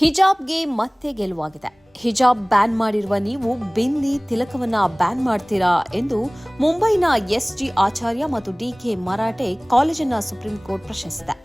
ಹಿಜಾಬ್ಗೆ ಮತ್ತೆ ಗೆಲುವಾಗಿದೆ. ಹಿಜಾಬ್ ಬ್ಯಾನ್ ಮಾಡಿರುವ ನೀವು ಬಿಂದಿ ತಿಲಕವನ್ನ ಬ್ಯಾನ್ ಮಾಡ್ತೀರಾ ಎಂದು ಮುಂಬೈನ ಎಸ್ಜಿ ಆಚಾರ್ಯ ಮತ್ತು ಡಿಕೆ ಮರಾಠೆ ಕಾಲೇಜನ್ನ ಸುಪ್ರೀಂ ಕೋರ್ಟ್ ಪ್ರಶ್ನಿಸಿದೆ.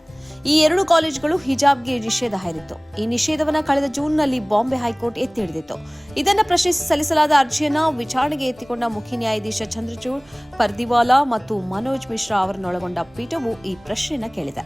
ಈ ಎರಡು ಕಾಲೇಜುಗಳು ಹಿಜಾಬ್ಗೆ ನಿಷೇಧ ಹೇರಿತ್ತು. ಈ ನಿಷೇಧವನ್ನು ಕಳೆದ ಜೂನ್ನಲ್ಲಿ ಬಾಂಬೆ ಹೈಕೋರ್ಟ್ ಎತ್ತಿ ಹಿಡಿದಿತ್ತು. ಇದನ್ನ ಪ್ರಶ್ನಿಸಿ ಸಲ್ಲಿಸಲಾದ ಅರ್ಜಿಯನ್ನು ವಿಚಾರಣೆಗೆ ಎತ್ತಿಕೊಂಡ ಮುಖ್ಯ ನ್ಯಾಯಾಧೀಶ ಚಂದ್ರಚೂಡ್, ಪರ್ದಿವಾಲಾ ಮತ್ತು ಮನೋಜ್ ಮಿಶ್ರಾ ಅವರನ್ನೊಳಗೊಂಡ ಪೀಠವು ಈ ಪ್ರಶ್ನೆಯನ್ನು ಕೇಳಿದೆ.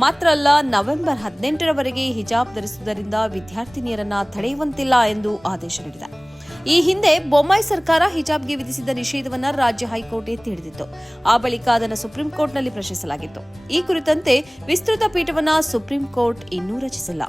ಮಾತ್ರ ಅಲ್ಲ, ನವೆಂಬರ್ ಹದಿನೆಂಟರವರೆಗೆ ಹಿಜಾಬ್ ಧರಿಸುವುದರಿಂದ ವಿದ್ಯಾರ್ಥಿನಿಯರನ್ನ ತಡೆಯುವಂತಿಲ್ಲ ಎಂದು ಆದೇಶ ನೀಡಿದೆ. ಈ ಹಿಂದೆ ಬೊಮ್ಮಾಯಿ ಸರ್ಕಾರ ಹಿಜಾಬ್ಗೆ ವಿಧಿಸಿದ್ದ ನಿಷೇಧವನ್ನು ರಾಜ್ಯ ಹೈಕೋರ್ಟ್ ಎತ್ತಿ ಹಿಡಿದಿತ್ತು ಆ ಬಳಿಕ ಅದನ್ನು ಸುಪ್ರೀಂ ಕೋರ್ಟ್ನಲ್ಲಿ ಪ್ರಶ್ನಿಸಲಾಗಿತ್ತು. ಈ ಕುರಿತಂತೆ ವಿಸ್ತೃತ ಪೀಠವನ್ನು ಸುಪ್ರೀಂ ಕೋರ್ಟ್ ಇನ್ನೂ ರಚಿಸಿಲ್ಲ.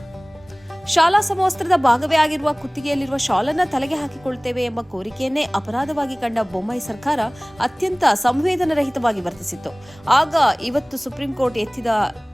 ಶಾಲಾ ಸಮವಸ್ತ್ರದ ಭಾಗವೇ ಆಗಿರುವ ಕುತ್ತಿಗೆಯಲ್ಲಿರುವ ಶಾಲನ್ನ ತಲೆಗೆ ಹಾಕಿಕೊಳ್ತೇವೆ ಎಂಬ ಕೋರಿಕೆಯನ್ನೇ ಅಪರಾಧವಾಗಿ ಕಂಡ ಬೊಮ್ಮಾಯಿ ಸರ್ಕಾರ ಅತ್ಯಂತ ಸಂವೇದನರಹಿತವಾಗಿ ವರ್ತಿಸಿತ್ತು. ಆಗ ಇವತ್ತು ಸುಪ್ರೀಂ ಕೋರ್ಟ್ ಎತ್ತಿದ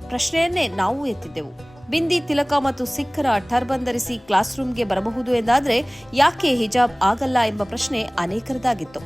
ಪ್ರಶ್ನೆಯನ್ನೇ ನಾವು ಎತ್ತಿದ್ದೆವು. ಬಿಂದಿ ತಿಲಕ ಮತ್ತು ಸಿಖ್ಖರ ಟರ್ಬನ್ ಧರಿಸಿ ಕ್ಲಾಸ್ ರೂಮ್ಗೆ ಬರಬಹುದು ಎಂದಾದರೆ ಯಾಕೆ ಹಿಜಾಬ್ ಆಗಲ್ಲ ಎಂಬ ಪ್ರಶ್ನೆ ಅನೇಕರದಾಗಿತ್ತು.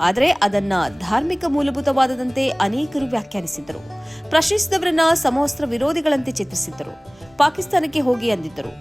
ಆದರೆ ಅದನ್ನ ಧಾರ್ಮಿಕ ಮೂಲಭೂತವಾದದಂತೆ ಅನೇಕರು ವ್ಯಾಖ್ಯಾನಿಸಿದ್ದರು. ಪ್ರಶ್ನಿಸಿದವರನ್ನ ಸಮವಸ್ತ್ರ ವಿರೋಧಿಗಳಂತೆ ಚಿತ್ರಿಸಿದ್ದರು. ಪಾಕಿಸ್ತಾನಕ್ಕೆ ಹೋಗಿ ಅಂದಿದ್ದರು.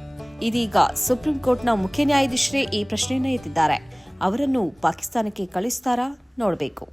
ಇದೀಗ ಸುಪ್ರೀಂ ಕೋರ್ಟ್ನ ಮುಖ್ಯ ನ್ಯಾಯಾಧೀಶರೇ ಈ ಪ್ರಶ್ನೆಯನ್ನು ಎತ್ತಿದ್ದಾರೆ. ಅವರನ್ನು ಪಾಕಿಸ್ತಾನಕ್ಕೆ ಕಳಿಸ್ತಾರಾ ನೋಡಬೇಕು.